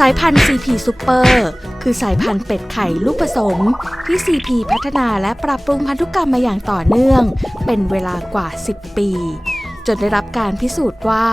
สายพันธุ์ CP Super คือสายพันธุ์เป็ดไข่ลูกผสม ที่ CP พัฒนาและปรับปรุงพันธุกรรมมาอย่างต่อเนื่อง เป็นเวลากว่า 10 ปีจนได้รับการพิสูจน์ว่า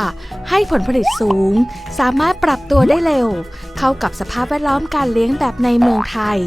ให้ผลผลิตสูง สามารถปรับตัวได้เร็ว เข้ากับสภาพแวดล้อมการเลี้ยงแบบในเมืองไทย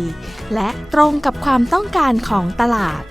และตรงกับความต้องการของตลาด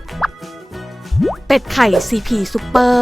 เป็ดไข่ CP Super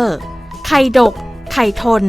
ไข่ดก ไข่ทน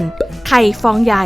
ไข่ฟองใหญ่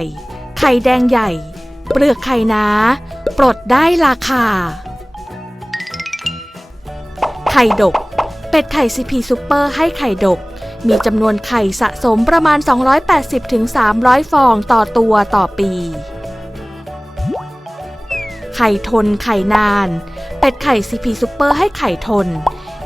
ไข่แดงใหญ่ เปลือกไข่นาปลดได้ราคา ไข่ดก เป็ดไข่ CP Super ให้ไข่ดก มีจำนวนไข่สะสมประมาณ 280-300 ฟองต่อตัวต่อปี ไข่ทนไข่นาน เป็ดไข่ CP Super ให้ไข่ทน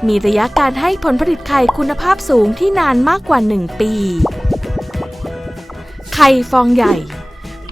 มีระยะการให้ผลผลิตไข่คุณภาพสูงที่นานมากกว่า 1 ปี ไข่ฟองใหญ่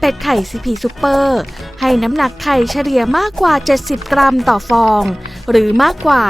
เป็ดไข่ CP Super ให้น้ำหนักไข่เฉลี่ยมากกว่า 70 กรัมต่อฟอง หรือมากกว่า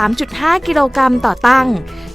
23.5 กิโลกรัมต่อตั้ง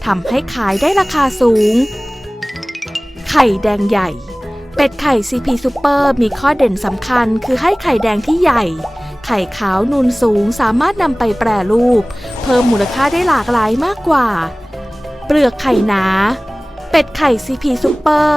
ทำให้ขายได้ราคาสูง ไข่แดงใหญ่ เป็ดไข่ CP Super มีข้อเด่นสำคัญคือให้ไข่แดงที่ใหญ่ ไข่ขาวนูนสูงสามารถนำไปแปรรูป เพิ่มมูลค่าได้หลากหลายมากกว่า เปลือกไข่หนา เป็ดไข่ CP Super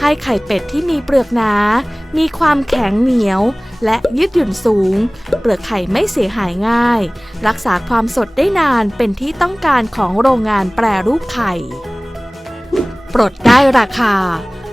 ให้ไข่เป็ดที่มีเปลือกหนา มีความแข็งเหนียว และยืดหยุ่นสูง เปลือกไข่ไม่เสียหายง่าย รักษาความสดได้นานเป็นที่ต้องการของโรงงานแปรรูปไข่ ปลดได้ราคา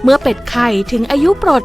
เมื่อเป็ดไข่ถึงอายุปลด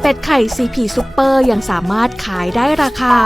เป็ดไข่ CP Super ยังสามารถขายได้ราคา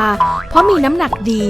เพราะมีน้ำหนักดี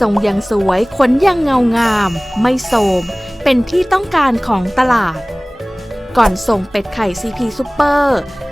ทรงยังสวย ขนยังเงางาม ไม่โทมเป็นที่ต้องการของตลาด ก่อนส่งเป็ดไข่ CP Super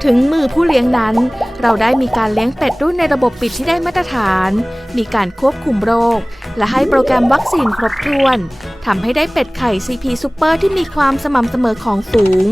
ถึงมือผู้เลี้ยงนั้น เราได้มีการเลี้ยงเป็ดด้วยในระบบปิดที่ได้มาตรฐาน มีการควบคุมโรค และให้โปรแกรมวัคซีนครบถ้วนทำให้ได้เป็ดไข่ CP Super ที่มีความสม่ำเสมอของฝูง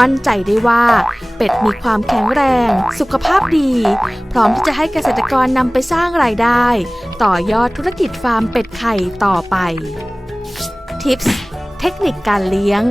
มั่นใจได้ว่า เป็ดมีความแข็งแรง สุขภาพดี พร้อมที่จะให้เกษตรกรนำไปสร้างรายได้ ต่อยอดธุรกิจฟาร์มเป็ดไข่ต่อไปทิปส์เทคนิคการเลี้ยง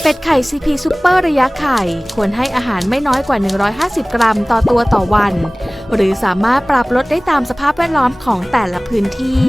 เป็ดไข่ CP Super ระยะไข่ ควรให้อาหารไม่น้อยกว่า 150 กรัมต่อตัวต่อวัน หรือสามารถปรับลดได้ตามสภาพแวดล้อมของแต่ละพื้นที่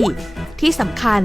ที่สำคัญ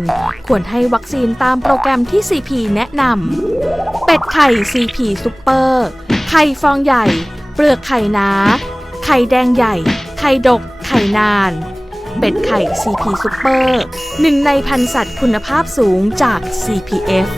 ควรให้วัคซีนตามโปรแกรมที่ CP แนะนำเป็ดไข่ CP Super ไข่ฟองใหญ่ เปลือกไข่หนา ไข่แดงใหญ่ ไข่ดก ไข่นานเป็ดไข่ CP Super หนึ่งในพันสัตว์คุณภาพสูงจาก CPF